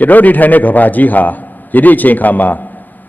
ကျွန်တော်ဒီထိုင်တဲ့ကဘာကြီးဟာယနေ့အချိန်ခါမှာ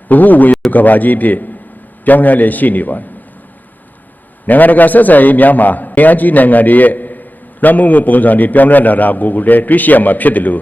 ဘဟုဝေကဘာကြီးအဖြစ်ပြောင်းလဲလေရှိနေပါတယ်နိုင်ငံတကာဆက်ဆံရေးများမှာအင်အားကြီးနိုင်ငံတွေရဲ့လွှမ်းမိုးမှုပုံစံတွေပြောင်းလဲလာတာကိုလည်းတွေးရှိရမှာဖြစ်တယ်လို့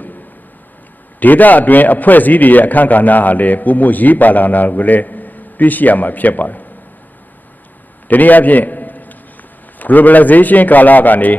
ဒေသအတွင်းအဖွဲ့အစည်းတွေရဲ့အခန့်ကဏ္ဍဟာလည်းပုံမှုရေးပါလာတာကိုလည်းတွေးရှိရမှာဖြစ်ပါတယ်ဒီနေ့အဖြစ် globalization ကာလကနေ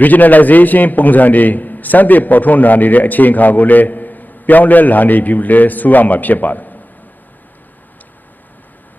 regionalization ပုံစံတွေ စတင်ပေါ်ထွန်းလာနေတဲ့အချိန်အခါကိုလည်းပြောင်းလဲလာနေပြီလဲဆိုရမှာဖြစ်ပါတယ်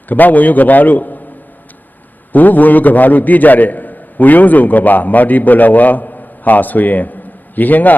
ကမ္ဘာဝင်ရုပ်ကမ္ဘာတို့ဘူးဝင်ရုပ်ကမ္ဘာတို့တည်ကြတဲ့ဝေယုံစုံကမ္ဘာ multipolar world ဟာဆိုရင်ရခင်က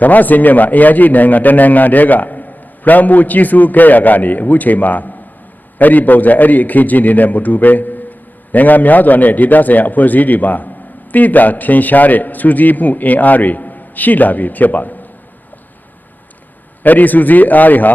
ကမ္ဘာစင်မြင့်မှာအင်အားကြီးနိုင်ငံတနိုင်ငံတည်းကဖလန်မူကြီးစုခဲ့ရကနေအခုချိန်မှာအဲ့ဒီပုံစံအဲ့ဒီအခင်းချင်းတွေနဲ့မတူပဲနိုင်ငံများစွာနဲ့ဒေသဆိုင်ရာအဖွဲ့အစည်းတွေမှာ တိတာထင်ရှားတဲ့စူးစီးမှုအင်အားတွေရှိလာပြီဖြစ်ပါတယ်အဲ့ဒီစူးစီးအားတွေဟာ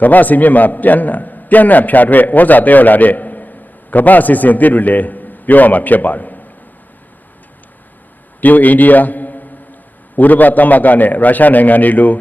ကမ္ဘာစင်မြင့်မှာပြန့်နှံ့ပြန့်နှံ့ဖြာထွက်ဩဇာတက်ရောက်လာတဲ့ကမ္ဘာအစီအစဉ်တစ်တွေလည်းပြောရမှာဖြစ်ပါတယ်တရုတ်အိန္ဒိယဥရောပသမဂ္ဂနဲ့ရုရှားနိုင်ငံတွေလို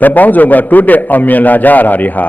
ဗက်ပေါင်းစုံကတိုးတက်အောင်မြင်လာကြရတာတွေဟာ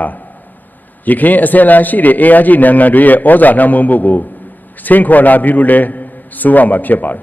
ရခိုင်အစင်လာရှိတဲ့ ARG နိုင်ငံတွေရဲ့ဩဇာနှံမှုမှုကိုဆင်းခေါ်လာပြီးလို့လဲ ဆိုရမှာဖြစ်ပါတယ်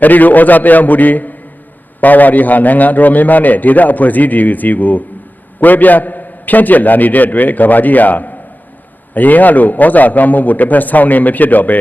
အဲ့ဒီလိုဩဇာတရားမှုတွေပါဝါတွေဟာနိုင်ငံတော်များများနဲ့ဒေသအဖွဲ့အစည်းတွေစီကိုကွဲပြားဖြန့်ကျက်လာနေတဲ့အတွက်ကဘာကြီးဟာအရင်ကလိုဩဇာသွမ်းမှုဖို့တစ်ဖက်ဆောင်နေမဖြစ်တော့ပဲ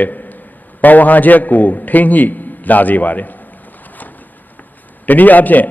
ပါဝါဟန်ချက်ကိုထိမ့်ညှိလာစေပါတယ်ဒီနည်းအားဖြင့်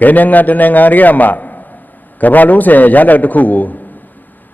ဘယ်နိုင်ငံတနိုင်ငံတွေကမှကမ္ဘာလုံးဆိုင်ရာရလဒ်တစ်ခုကို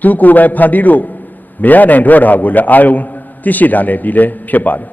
သူကိုယ်ပိုင်ဖန်တီးလို့မရနိုင်တော့တာကိုလည်းအာယုံ သိရှိတာလည်းပြီးလည်းဖြစ်ပါတယ်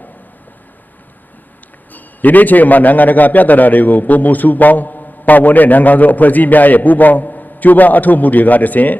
ဒီနေ့ချိန်မှာနိုင်ငံတကာပြဿနာတွေကိုပုံမှုစုပေါင်းပါဝင်တဲ့နိုင်ငံစုအဖွဲ့အစည်းများရဲ့ပူးပေါင်းကြိုးပမ်းအထောက်မှုတွေကတဆင့်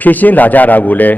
ဖြည့်ရှင်းလာကြတာကိုလည်း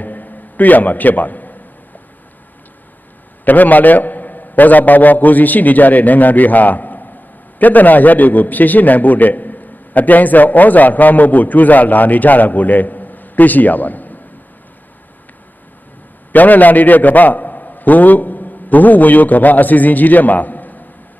တွေ့ရမှာဖြစ်ပါတယ်တစ်ဖက်မှာလည်းဘောဇာပါဝါကိုစီရှိနေကြတဲ့နိုင်ငံတွေဟာပြဿနာရပ်တွေကိုဖြည့်ရှင်းနိုင်ဖို့တဲ့အပြိုင်ဆိုင်ဩဇာလွှမ်းမိုးဖို့ကြိုးစားလာနေကြတာကိုလည်းတွေ့ရှိရပါတယ်ပြောင်းလဲလာနေတဲ့ကမ္ဘာ ဘုဘုဟုဝင်ရိုးကမ္ဘာအစီအစဉ်ကြီးတဲ့မှာ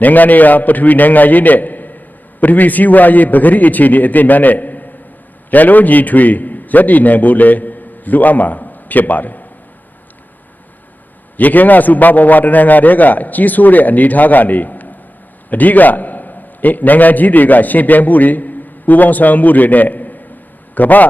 နိုင်ငံတွေဟာပထဝီနိုင်ငံရေးနဲ့ပထဝီစည်းဝါးရေးပဂရိအခြေအနေအသင့်များနဲ့လက်လုံးကြီးထွေရပ်တည်နိုင်ဖို့လဲလူအပ်မှာဖြစ်ပါတယ်ရေခင်ကစူပါဘဝတနိုင်ငံတည်းကကြီးစိုးတဲ့အနေအထားကနေအဓိကနိုင်ငံကြီးတွေကရှင်ပြိုင်မှုတွေပူးပေါင်းဆောင်မှုတွေနဲ့ကမ္ဘာ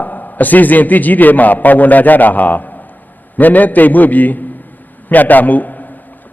အစီအစဉ်တည်ကြီးတွေမှာပါဝင်လာကြတာဟာနည်းနည်းတိမ်မွေ့ပြီး မျှတမှု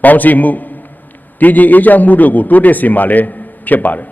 ပေါင်းစည်းမှုတည်ကြည်အေးချမ်းမှုတို့ကိုတိုးတက်စေမှာလည်းဖြစ်ပါတယ်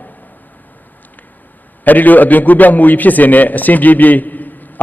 အဲဒီလိုအသွင်ကူးပြောင်းမှုကြီးဖြစ်စဉ်နဲ့အစဉ်ပြေပြေ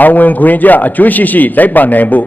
အဝင်ခွင်ကြအကျိုးရှိရှိလိုက်ပါနိုင်ဖို့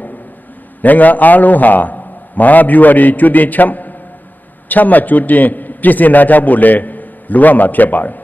နိုင်ငံအားလုံးဟာမဟာဗျူဟာတွေကျွတင်ချမ်းချမှတ်ကျွတင်ပြင်ဆင်လာကြဖို့လဲလိုအပ်မှာဖြစ်ပါတယ်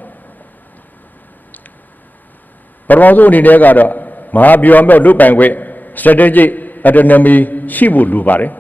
ပထမဆုံးအနေနဲ့ကတော့မဟာဗျူဟာမြောက်လုပ်ပိုင်ခွင့် strategic autonomy ရှိဖို့လိုပါတယ်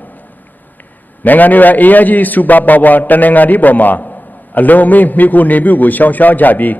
နိုင်ငံတွေက AIG super power တနင်္ဂနွေပေါ်မှာအလုံးမင်းမိခိုနေမှုကိုရှောင်ရှားကြပြီး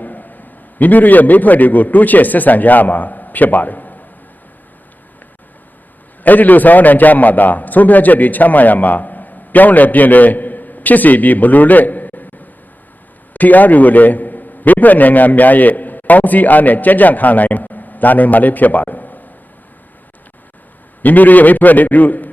မိမိတို့ရဲ့မိဖွဲ့တွေကိုတိုးချဲ့ဆက်ဆံကြရမှာဖြစ်ပါတယ်အဲ့ဒီလိုဆောင်နိုင်ကြမှာသာဆုံးဖြတ်ချက်တွေချမှတ်ရမှာပြောင်းလဲပြင်လဲဖြစ်စီပြီးမလိုလက်ဖိအားတွေကိုလည်းမိဖက်နိုင်ငံများရဲ့ပေါင်းစည်းအားနဲ့ကြက်ကြန့်ခံနိုင်လာနိုင်မှာလည်းဖြစ်ပါတယ်မိမိတို့ရဲ့မိဖက်တွေ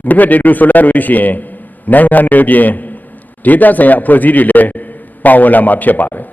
မိဖက်တွေဆိုလာလို့ရှိရင် နိုင်ငံတွေပြင်ဒေသဆိုင်ရာအဖွဲ့အစည်းတွေလည်းပါဝင်လာမှာဖြစ်ပါတယ်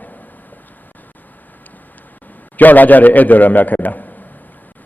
ကြောက်လာကြတဲ့ဧည့်သည်တော်များခင်ဗျာ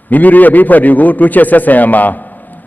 မိမိတို့ရဲ့မိဖက်တွေကိုတိုးချက်ဆက်ဆံရမှာ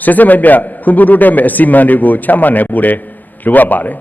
စစ်စစ်မပြဖွံ့ဖြိုးတိုးတက်မဲ့အစီအမံတွေကိုချမှတ်နိုင်ဖို့လည်းလိုအပ်ပါတယ်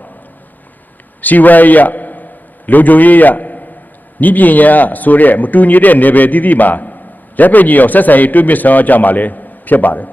စီဝါရေးရလူကြိုရေးရဤပညာဆိုတဲ့မတူညီတဲ့နယ်ပယ်တိတိမှာလက်ဖက်ကြီးအောင်ဆက်ဆံရေးတွဲမြင့်ဆောင်ရကြမှာလည်းဖြစ်ပါတယ်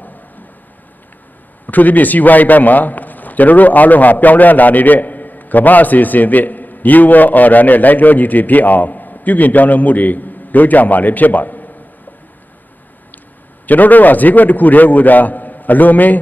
အထူးသဖြင့်စီဝါရေးဘက်မှာ ကျွန်တော်တို့အားလုံးဟာပြောင်းလဲလာနေတဲ့ကမ္ဘာအစီအစဉ်သစ် New World Order နဲ့လိုက်လျောညီတည်ဖြစ်အောင်ပြုပြင်ပြောင်းလဲမှုတွေလုပ်ကြမှာလည်းဖြစ်ပါတယ်ကျွန်တော်တို့ကဈေးကွက်တစ်ခုတည်းကိုသာအလွန်မင်း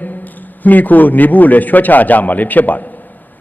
မိခိုနေဖို့လည်းချွတ်ချကြမှာလည်းဖြစ်ပါတယ်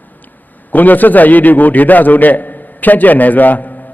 ။ကုန်သွယ်ဆက်ဆံရေးတွေကိုဒေသစုံနဲ့ဖြန့်ကျက်နိုင်စွာ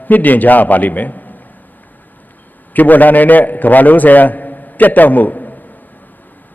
မြင့်တင်ကြရပါလိမ့်မယ်။ဖြစ်ပေါ်လာနိုင်တဲ့ကမ္ဘာလုံးဆိုင်ရာပြတ်တောက်မှု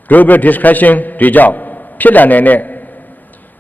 global discussion တွေကြောင့်ဖြစ်လာနိုင်တဲ့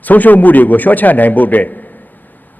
ဆုံးရှုံးမှုတွေကိုရှော့ချနိုင်ဖို့အတွက်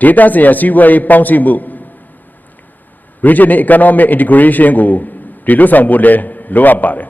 ဒေသဆိုင်ရာစီးပွားရေးပေါင်းစည်းမှု regional economic integration ကိုဒီလွတ်ဆောင်ဖို့လဲလိုအပ်ပါတယ်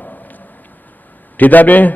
ဒေသတွင်း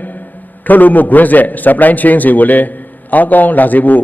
ထုတ်လုပ်မှုခွင့်ဆက် supply chain တွေကိုလည်းအားကောင်းလာစေဖို့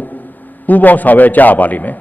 ပူးပေါင်းဆောင်ရွက်ကြရပါလိမ့်မယ်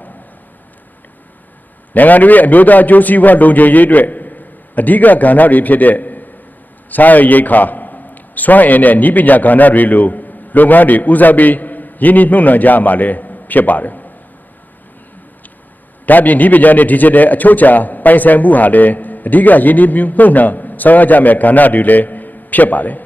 နိုင်ငံတွေရဲ့အမျိုးသားအကျိုးစီးပွားလုံခြုံရေးအတွက်အဓိကကဏ္ဍတွေဖြစ်တဲ့စားရရိတ်ခါစွမ်းအင်နဲ့ဤပညာကဏ္ဍတွေလိုလုပ်ငန်းတွေဦးစားပေး ရင်းနှီးမြှုပ်နှံကြရမှာလည်းဖြစ်ပါတယ်ဒါ့အပြင်ဤပညာနဲ့ digital အချုပ်အခြာပိုင်ဆိုင်မှုဟာလည်းအဓိကရင်းနှီးမြှုပ်နှံဆောင်ရွက်ကြမယ့်ကဏ္ဍတွေလည်းဖြစ်ပါတယ်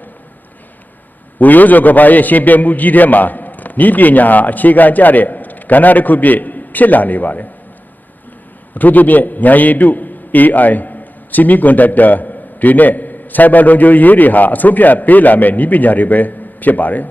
ဝူရိုးစုံကဘာရဲ့ရှင်ပြမှုကြီးထဲမှာဤပညာဟာအခြေခံကျတဲ့ကဏ္ဍတစ်ခုဖြစ်ဖြစ်လာနေပါတယ်အထူးသဖြင့်ဉာဏ်ရည်တု AI semiconductor တွေနဲ့ cyber လုံခြုံရေးတွေဟာအဆုံးဖြတ်ပေးလာမဲ့ဤပညာတွေပဲဖြစ်ပါတယ်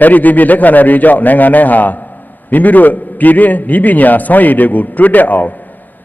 အဲ့ဒီဒီပြလက်ခံရတွေကြောင့်နိုင်ငံတိုင်းဟာမိမိတို့ပြည်တွင်းဤပညာဆောင်းရည်တွေကိုတွတ်တက်အောင်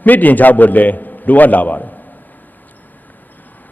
မြင့်တင်ကြဖို့လဲလိုအပ်လာပါတယ်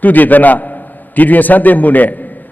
သူတည်တနာဒီတွင်ဆန်းသစ်မှုနဲ့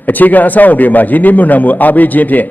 အခြေခံအဆောက်အအုံတွေမှာရင်းနှီးမြှုပ်နှံမှုအားပေးခြင်းဖြင့်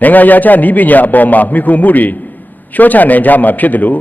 နိုင်ငံရာချဤပညာအပေါ်မှာမှီခိုမှုတွေလျှော့ချနိုင်ကြမှာဖြစ်တယ်လို့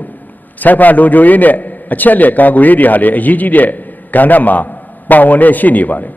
စိုက်ဖာလုံခြုံရေးနဲ့အချက်လက်ကာကွယ်ရေးတွေဟာလည်းအရေးကြီးတဲ့ကဏ္ဍမှာပါဝင်နေရှိနေပါတယ်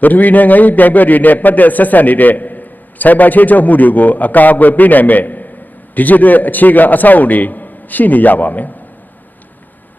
ပထဝီနိုင်ငံရေးပြိုင်ပွဲတွေနဲ့ပတ်သက်ဆက်ဆက်နေတဲ့စိုက်ဘာချိတ်ချုပ်မှုတွေကိုအကာအကွယ်ပေးနိုင်မဲ့ဒီဂျစ်တယ်အခြေခံအဆောက်အအုံတွေရှိနေရပါမယ်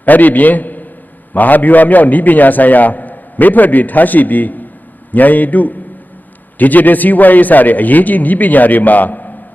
အဲ့ဒီပြင်မဟာဗျူဟာမြောက်ဤပညာဆိုင်ရာမိဖက်တွေထားရှိပြီးဉာဏ်ရည်တုဒီဂျစ်တယ်စီးပွားရေးစတဲ့အရေးကြီးဤပညာတွေမှာ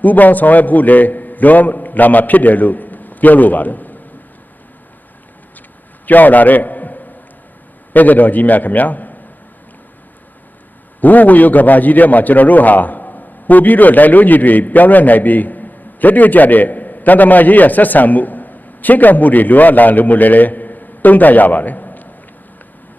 ပူးပေါင်းဆောင်ရွက်ဖို့လဲလောလာမှာဖြစ်တယ်လို့ပြောလိုပါတယ်ကြောက်လာတဲ့ဧည့်သည်တော်ကြီးများခင်ဗျာ ဘူးဝေယကဘာကြီးထဲမှာကျွန်တော်တို့ဟာပို့ပြီးတော့လိုက်လို့ညီတွေပြောင်းလဲနိုင်ပြီးလက်တွေ့ကြတဲ့တန်တမာရေးရဆက်ဆံမှုချစ်ကပ်မှုတွေလိုအပ်လာလို့မို့လဲလဲသုံးသပ်ရပါတယ်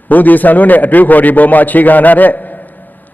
ဘုံဒီဆန်လို့နဲ့အတွေးခေါ်ဒီပေါ်မှာအခြေခံထားတဲ့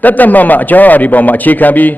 တတ်တမတ်မှအကြောင်းအရာဒီပေါ်မှာအခြေခံပြီး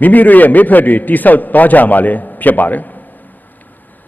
မိမိတို့ရဲ့မိဖက်တွေတိဆောက်သွားကြမှာလဲဖြစ်ပါတယ်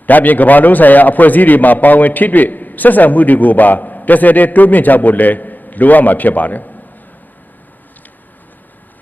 ဒါပြင်ကမ္ဘာလုံးဆိုင်ရာအဖွဲ့အစည်းတွေမှာပါဝင်ထိတွေ့ဆက်ဆံမှုတွေကိုပါတစ်စက်တည်းတိုးမြင့်ကြဖို့လဲလိုအပ်မှာဖြစ်ပါတယ်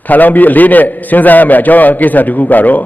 ထားလောင်းပြီးအလေးနဲ့စဉ်းစားရမယ့်အကြောင်းအရာကိစ္စတစ်ခုကတော့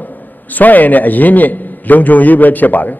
စွမ်းအင်နဲ့အရင်းမြစ်လုံခြုံရေးပဲဖြစ်ပါတယ်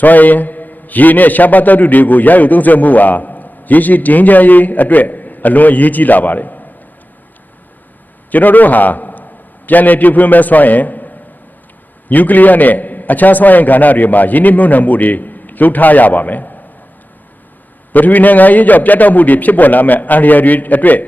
စွမ်းအင်ရေနဲ့ရှားပါးသတ္တုတွေကိုရယူသုံးစွဲမှုဟာရေရှိတင်းချမ်းရေးအတွက်အလွန်အရေးကြီးလာပါတယ်ကျွန်တော်တို့ဟာပြန်လည်ပြုဖွင့်မဲ့စွမ်းအင်နျူကလ িয়ার နဲ့အခြားစွမ်းအင်ကဏ္ဍတွေမှာရင်းနှီးမြှုပ်နှံမှုတွေလုပ်ထားရပါမယ်ပထဝီနိုင်ငံရေးကြောင့်ပြတ်တောက်မှုတွေဖြစ်ပေါ်လာမဲ့အန္တရာယ်တွေအတွက်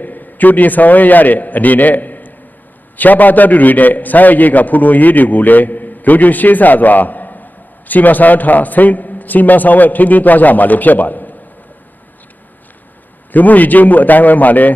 ကြိုတင်ဆောင်ရွက်ရတဲ့အနေနဲ့ရှားပါးတတ်တွေနဲ့စားရရိတ်ကဖူလုံရေးတွေကိုလည်းလူကျရှေးဆစွာစီမံဆောင်ထားစိစီမံဆောင်ရွက်ထိန်းသိမ်းသွားကြမှာလည်းဖြစ်ပါတယ်လူမှုရေးကျင်းမှုအတိုင်းဝိုင်းမှာလည်း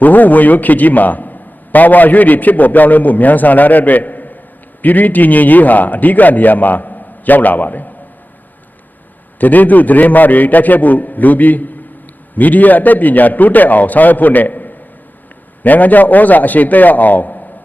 ဘုဟုဝင်ရုပ်ခေတ်ကြီးမှာပါဝါရွေ့တွေဖြစ်ပေါ်ပြောင်းလဲမှုမြန်ဆန်လာတဲ့အတွက်ပြည်တွင်းတည်ငြိမ်ရေးဟာအဓိကနေရာမှာရောက်လာပါတယ်တည်င်းသူတည်င်းမတွေတိုက်ဖြတ်ဖို့လူပြီးမီဒီယာအတက်ပညာတိုးတက်အောင်ဆောင်ရွက်ဖို့နဲ့ နိုင်ငံခြားဩဇာအရှိန်တက်ရောက်အောင်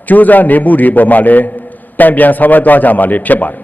ကြိုးစားနေမှုတွေပေါ်မှာလည်းတံပြန်ဆောင်ရွက်သွားကြမှာလည်းဖြစ်ပါတယ်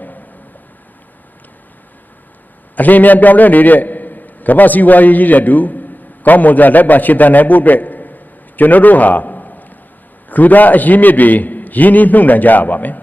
အလင်းမြန်ပြောင်းလဲနေတဲ့ကမ္ဘာစီးပွားရေးကြီးတဲ့တူကောင်းမွန်စွာလက်ပါရှင်သန်နိုင်ဖို့အတွက်ကျွန်တော်တို့ဟာလူသားအရင်းမြစ်တွေရင်းနှီးမြှုပ်နှံကြရပါမယ်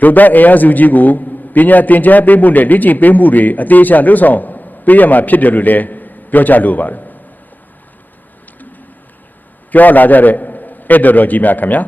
လူသားအင်အားစုကြီးကိုပညာသင်ကြားပေးမှုနဲ့လေ့ကျင့်ပေးမှုတွေအသေးချာလှုပ်ဆောင်ပေးရမှာဖြစ်တယ်လို့လည်းပြောကြလိုပါတယ် ပြောလာကြတဲ့ဧည့်သည်တော်ကြီးများခင်ဗျာ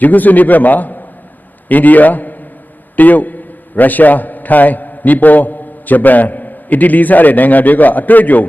ယူဂိုဆွေးနွေးပွဲမှာအိန္ဒိယတရုတ်ရုရှားထိုင်းနီပေါဂျပန်အီတလီစတဲ့နိုင်ငံတွေကအတွေ့အကြုံ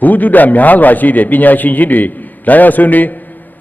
ဘူးတုဒများစွာရှိတဲ့ပညာရှင်ကြီးတွေလာရောက်ဆွေးနွေး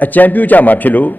အကြံပြုကြမှာဖြစ်လို့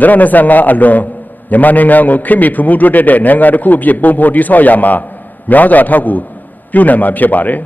2025အလွန်မြန်မာနိုင်ငံကိုခိမိဖမှုတိုးတက်တဲ့နိုင်ငံတစ်ခုအဖြစ်ပုံဖော်တည်ဆောက်ရမှာများစွာထောက်ကူပြုနိုင်မှာဖြစ်ပါတယ်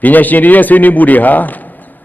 ပညာရှင်တွေရဲ့ဆွေးနွေးမှုတွေဟာ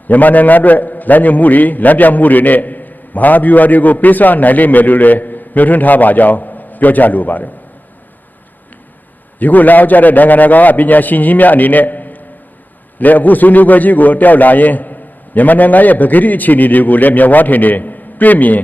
မြန်မာနိုင်ငံအတွက်လမ်းညွှန်မှုတွေလမ်းပြမှုတွေနဲ့မဟာဗျူဟာတွေကိုပေးစွာနိုင်လိမ့်မယ်လို့လည်းမျှော်ထွန်းထားပါကြောင်းပြောကြားလိုပါတယ်ဒီကိုလာအောင်ကြတဲ့နိုင်ငံတကာကပညာရှင်ကြီးများအနေနဲ့လည်းအခုဆွေးနွေးပွဲကြီးကိုတက်လာရင်မြန်မာနိုင်ငံရဲ့ပဂတိအခြေအနေတွေကိုလည်းမျက်ဝါးထင်ထင်တွေ့မြင်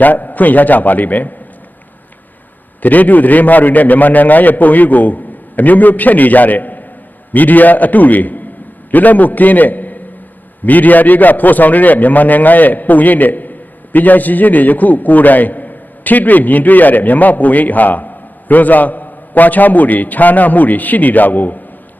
ရခွင့်ရကြပါလိမ့်မယ်တရေတုတရေမားတွေနဲ့မြန်မာနိုင်ငံရဲ့ပုံရိပ်ကိုအမျိုးမျိုးဖြတ်နေကြတဲ့မီဒီယာအတုတွေလွတ်လပ်မှုကင်းတဲ့ မီဒီယာတွေကဖော်ဆောင်နေတဲ့မြန်မာနိုင်ငံရဲ့ပုံရိပ်နဲ့ပညာရှင်ရှင်တွေယခုကိုယ်တိုင်ထိတွေ့မြင်တွေ့ရတဲ့မြန်မာပုံရိပ်ဟာလွန်စွာကွာခြားမှုတွေခြားနားမှုတွေရှိနေတာကို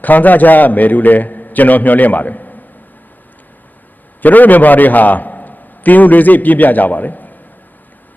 ခံစားကြရမယ်လို့လည်းကျွန်တော်မျှော်လင့်ပါတယ်ကျွန်တော်တို့မြန်မာတွေဟာတင်းဦးတွေစိတ်ပြင်းပြကြပါတယ်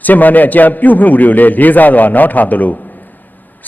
စစ်မှန်တဲ့အကြံပြုမှုတွေကိုလည်းလေးစားစွာနောက်ထားသလို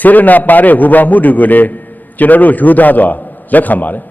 စေရနာပါတဲ့ဝေဘာမှုတွေကိုလည်းကျွန်တော်တို့ယူသားစွာလက်ခံပါတယ်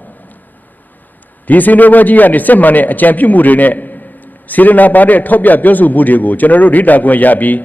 ဒီစင်တော်ဘကြီးကနေစစ်မှန်တဲ့အကြံပြုမှုတွေနဲ့စေရနာပါတဲ့ထောက်ပြပြောဆိုမှုတွေကိုကျွန်တော်တို့ဒိတာကွန်ရပြီး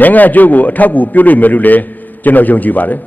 နိုင်ငံအကျိုးကိုအထောက်အကူပြုလို့မယ်လို့လည်းကျွန်တော်ယုံကြည်ပါတယ်